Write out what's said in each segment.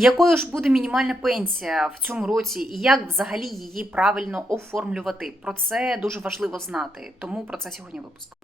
Якою ж буде мінімальна пенсія в цьому році, і як взагалі її правильно оформлювати? Про це дуже важливо знати. Тому про це сьогодні випуск.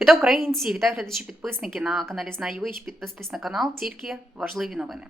Вітаю українці! Вітаю глядачі підписники на каналі Знаю.ua. Підписуйтесь на канал, тільки важливі новини.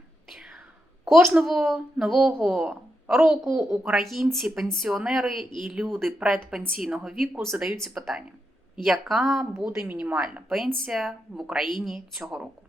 Кожного нового року українці, пенсіонери і люди предпенсійного віку задаються питанням: яка буде мінімальна пенсія в Україні цього року?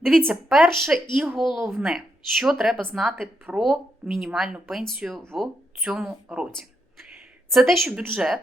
Дивіться, перше і головне, що треба знати про мінімальну пенсію в цьому році, це те, що бюджет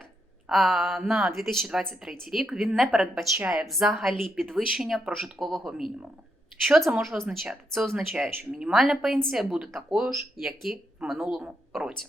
на 2023 рік він не передбачає взагалі підвищення прожиткового мінімуму. Що це може означати? Це означає, що мінімальна пенсія буде такою ж, як і в минулому році.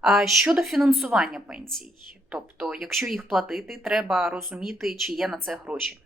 А щодо фінансування пенсій, тобто, якщо їх платити, треба розуміти, чи є на це гроші.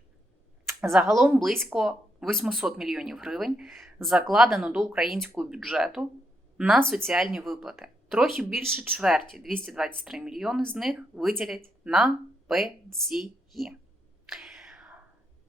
Загалом близько 800 мільйонів гривень закладено до українського бюджету на соціальні виплати. Трохи більше чверті 223 мільйони з них виділять на пенсії.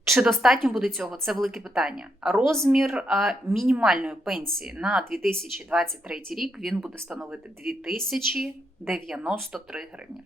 Чи достатньо буде цього? Це велике питання. Розмір мінімальної пенсії на 2023 рік він буде становити 2093 гривні.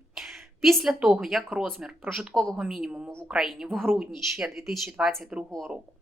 Після того, як розмір прожиткового мінімуму в Україні в грудні ще 2022 року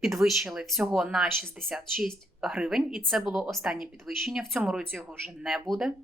підвищили всього на 66 гривень, і це було останнє підвищення. В цьому році його вже не буде.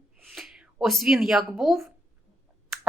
Ось він як був.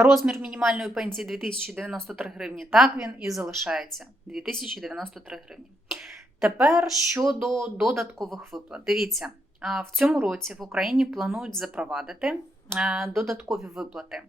Розмір мінімальної пенсії 2093 гривні. Так він і залишається 2093 гривні. Тепер щодо додаткових виплат. Дивіться, в цьому році в Україні планують запровадити додаткові виплати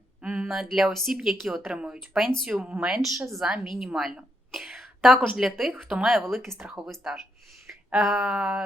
для осіб, які отримують пенсію менше за мінімальну. Також для тих, хто має великий страховий стаж.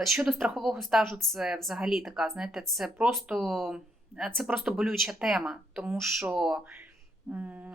Щодо страхового стажу, це взагалі така, знаєте, це просто, це просто болюча тема, тому що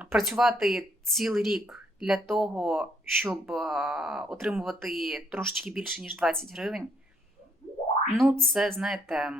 працювати цілий рік для того, щоб отримувати трошечки більше, ніж 20 гривень, ну, це, знаєте,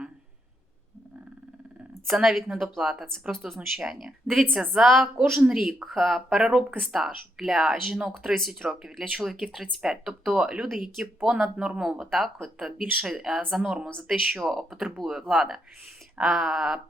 це навіть не доплата, це просто знущання. Дивіться, за кожен рік переробки стажу для жінок 30 років, для чоловіків 35, тобто люди, які понаднормово, так, от більше за норму, за те, що потребує влада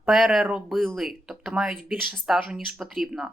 переробили, тобто мають більше стажу, ніж потрібно.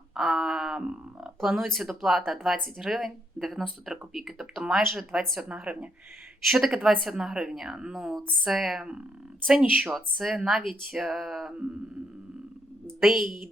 Планується доплата 20 гривень 93 копійки, тобто майже 21 гривня. Що таке 21 гривня? Ну, це це ніщо, це навіть е,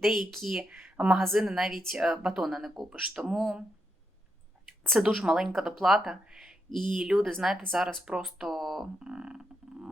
деякі магазини навіть е, батона не купиш. Тому це дуже маленька доплата. І люди, знаєте, зараз просто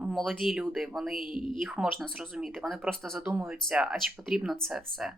молоді люди, вони їх можна зрозуміти. Вони просто задумуються, а чи потрібно це все?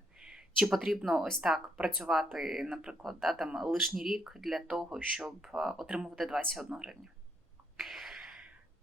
Чи потрібно ось так працювати, наприклад, да, там лишній рік для того, щоб е, отримувати 21 гривню.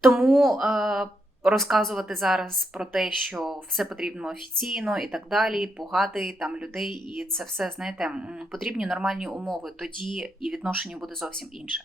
Тому е, розказувати зараз про те, що все потрібно офіційно і так далі, пугати там людей, і це все, знаєте, потрібні нормальні умови, тоді і відношення буде зовсім інше.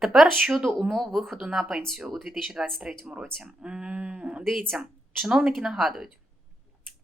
Тепер щодо умов виходу на пенсію у 2023 році. Дивіться, чиновники нагадують,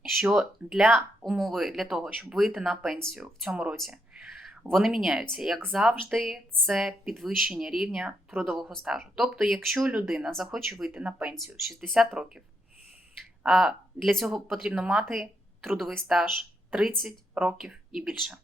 що для умови для того, щоб вийти на пенсію в цьому році, вони міняються. Як завжди, це підвищення рівня трудового стажу. Тобто, якщо людина захоче вийти на пенсію 60 років, для цього потрібно мати трудовий стаж 30 років і більше.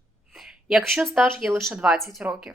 Якщо стаж є лише 20 років,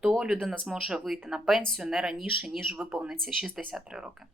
то людина зможе вийти на пенсію не раніше, ніж виповниться 63 роки.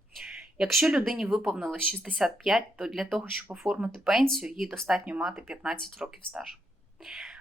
Якщо людині виповнилось 65, то для того, щоб оформити пенсію, їй достатньо мати 15 років стажу.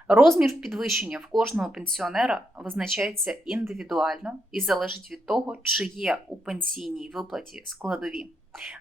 Розмір підвищення в кожного пенсіонера визначається індивідуально і залежить від того, чи є у пенсійній виплаті складові,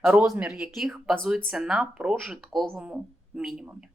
розмір яких базується на прожитковому мінімумі.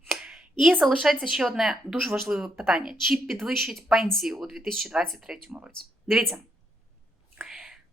І залишається ще одне дуже важливе питання: чи підвищить пенсії у 2023 році? Дивіться,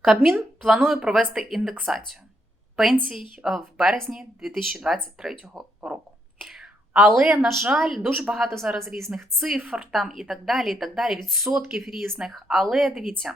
Кабмін планує провести індексацію пенсій е, в березні 2023 року. Але, на жаль, дуже багато зараз різних цифр там і так далі, і так далі, відсотків різних. Але дивіться,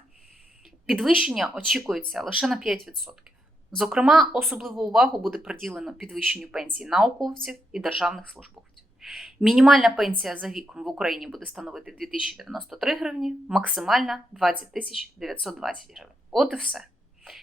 підвищення очікується лише на 5%. Зокрема, особливу увагу буде приділено підвищенню пенсій науковців і державних службовців. Мінімальна пенсія за віком в Україні буде становити 2093 гривні, максимальна 20 920 гривень. От і все.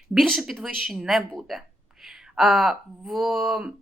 Більше підвищень не буде. А в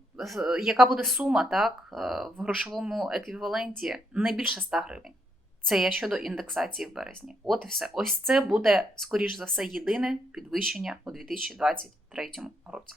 яка буде сума так, е, в грошовому еквіваленті не більше 100 гривень. Це я щодо індексації в березні. От і все. Ось це буде, скоріш за все, єдине підвищення у 2023 році.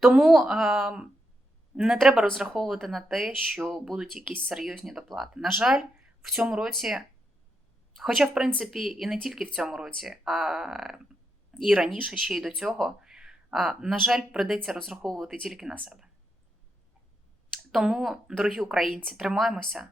Тому е, не треба розраховувати на те, що будуть якісь серйозні доплати. На жаль, в цьому році, хоча, в принципі, і не тільки в цьому році, а і раніше, ще й до цього, на жаль, придеться розраховувати тільки на себе. Тому, дорогі українці, тримаємося.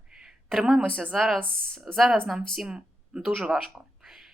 Тримаємося зараз. Зараз нам всім дуже важко.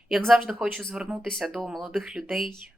Як завжди, хочу звернутися до молодих людей.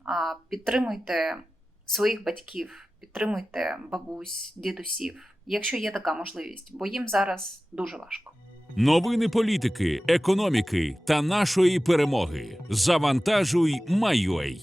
Підтримуйте своїх батьків, підтримуйте бабусь, дідусів, якщо є така можливість, бо їм зараз дуже важко. Новини політики, економіки та нашої перемоги. Завантажуй, Майой.